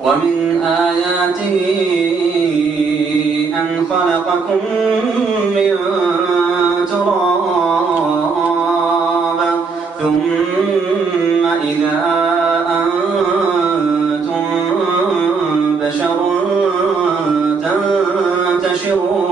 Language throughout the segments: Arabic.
ومن آياته أن خلقكم من تراب. ثم إذا أنتم بشر تنتشرون.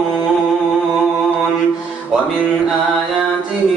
ومن آياته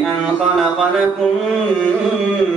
أن خلق لكم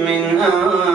من أنفسكم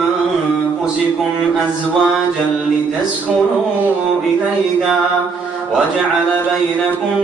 أزواجا لتسكنوا إليها وجعل بينكم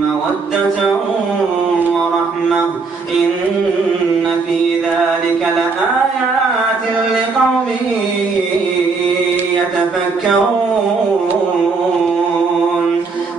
مودة ورحمة. إن في ذلك لآيات لقوم يتفكرون.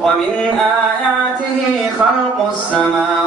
ومن آياته خلق السماوات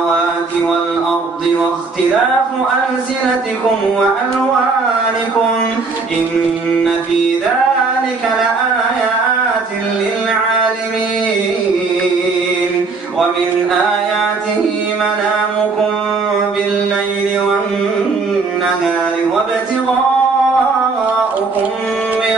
واختلاف ألسنتكم وألوانكم إن في ذلك لآيات للعالمين ومن آياته منامكم بالليل والنهار وابتغاؤكم من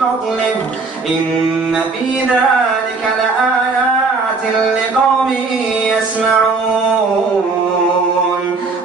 فضله إن في ذلك لآيات لقوم يسمعون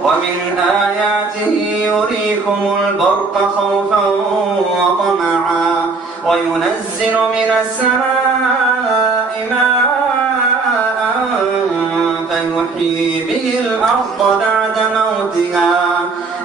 ومن آياته يريكم البرق خوفا وطمعا وينزل من السماء ماء فيحيي به الأرض بعد موتها.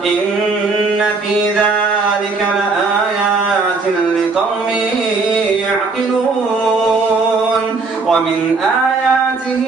إن في ذلك لآيات لقوم يعقلون. ومن آياته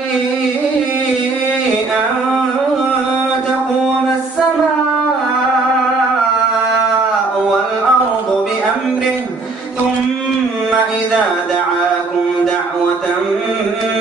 بأمره ثم إذا دعاكم دعوة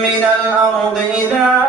من الأرض إذا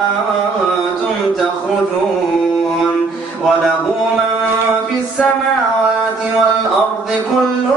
أنتم تخرجون. وله من في السماوات والأرض كل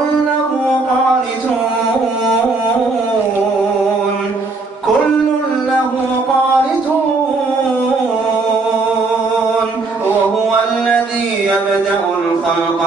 الخلق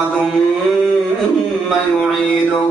ثم يعيده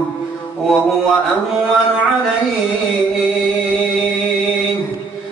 وهو أهون عليه.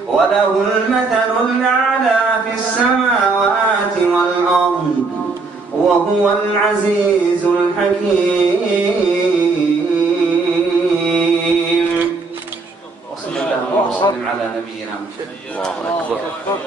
وله المثل الأعلى في السماوات والأرض وهو العزيز الحكيم. وصلى الله وسلم على نبينا محمد. الله أكبر.